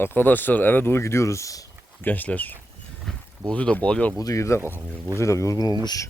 Arkadaşlar eve doğru gidiyoruz gençler. Bozu da bağlıyor, bozu yerden kalkamıyor. Bozu da yorgun olmuş.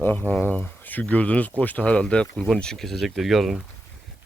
Aha, şu gördüğünüz koç da herhalde kurban için kesecekler yarın.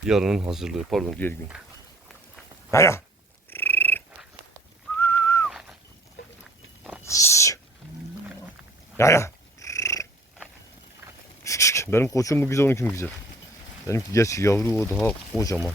Yarının hazırlığı, pardon diğer gün. Şşş. Ya ya. Benim koçum mu güzel, onunki mi güzel? Benimki gerçi yavru o daha kocaman.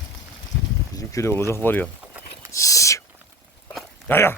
Öyle olacak var ya. Ya ya.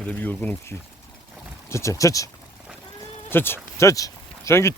Öyle bir yorgunum ki. Çıç çıç çıç. Çıç çıç. Sen git.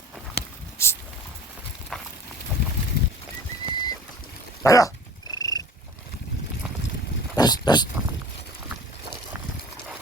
Ya ya.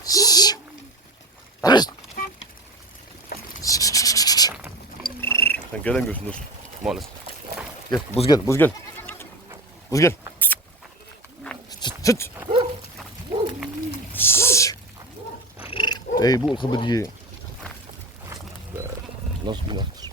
Şşş. Beş. Sen gelemiyorsun dostum. Maalesef. Gel buz gel buz gel. Buz gel. Çıt çıt. Ey bu akıllı diye. Nasıl günahtır.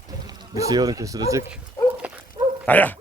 Bir şey yarın kesilecek. Haya.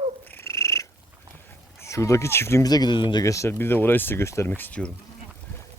Şuradaki çiftliğimize gideceğiz önce gençler. Bir de orayı size göstermek istiyorum.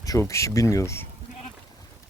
Çoğu kişi bilmiyor.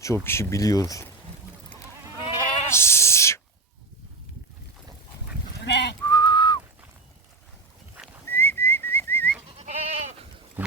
Çoğu kişi biliyor.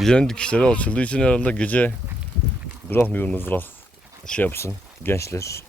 Gecenin dikişleri açıldığı için herhalde gece bırakmıyor mızrak şey yapsın gençler.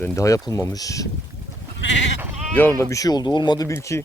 Yani daha yapılmamış. Yarın da bir şey oldu olmadı bil ki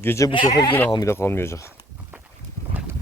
gece bu sefer yine hamile kalmayacak.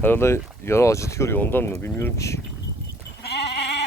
Herhalde yara acıtıyor ya ondan mı bilmiyorum ki.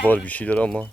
Var bir şeyler ama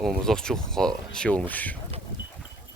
ama mızrak çok şey olmuş.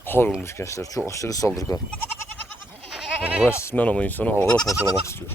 Har olmuş gençler. Çok aşırı saldırgan. Resmen ama insanı havada parçalamak istiyor.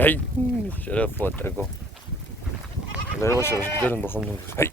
Hey! Şeref. Hele yavaş yavaş gidelim bakalım. Hey!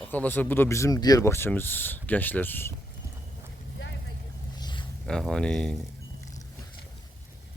Arkadaşlar bu da bizim diğer bahçemiz gençler. Ya hani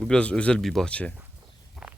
bu biraz özel bir bahçe.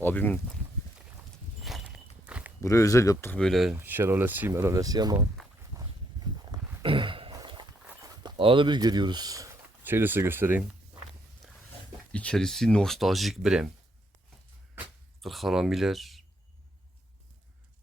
Abimin Buraya özel yaptık böyle şelalesi meralesi ama Arada bir geliyoruz. Şöyle size göstereyim. İçerisi nostaljik brem. Haramiler.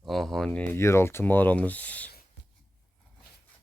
Aha hani yeraltı mağaramız.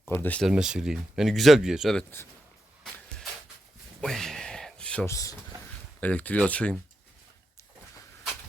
Kardeşlerime söyleyeyim. Yani güzel bir yer evet. Oy, şans. Elektriği açayım.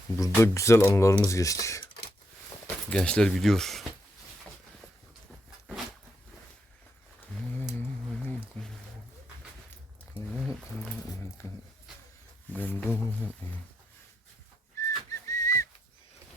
Burada güzel anılarımız geçti. Gençler biliyor.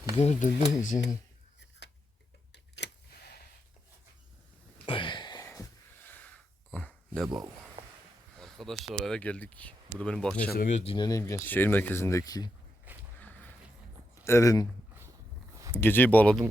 Gönlümüzü Ne bu? Arkadaşlar eve geldik. Burada benim bahçem. Neyse biraz dinleneyim gençler. Şehir merkezindeki evim. Geceyi bağladım.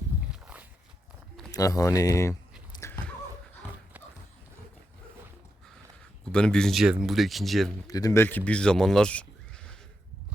Ah, hani bu benim birinci evim, bu da ikinci evim. Dedim belki bir zamanlar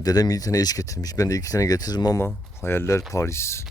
dedem yedi tane eş getirmiş. Ben de iki tane getiririm ama hayaller Paris.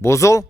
Bozo.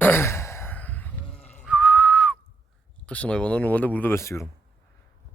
Kışın hayvanları normalde burada besliyorum.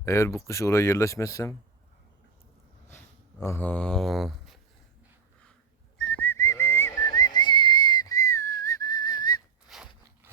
Eğer bu kış oraya yerleşmezsem Aha.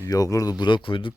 Yavruları da buraya koyduk.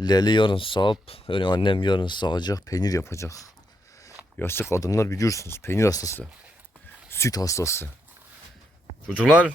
Leli yarın sağıp, yani annem yarın sağacak, peynir yapacak. Yaşlı kadınlar biliyorsunuz, peynir hastası. Süt hastası. Çocuklar.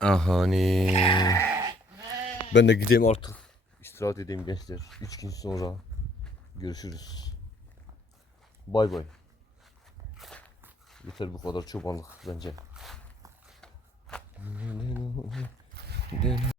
Aha hani. Ben de gideyim artık. İstirahat edeyim gençler. Üç gün sonra görüşürüz. Bay bay. Yeter bu kadar çobanlık bence. Then I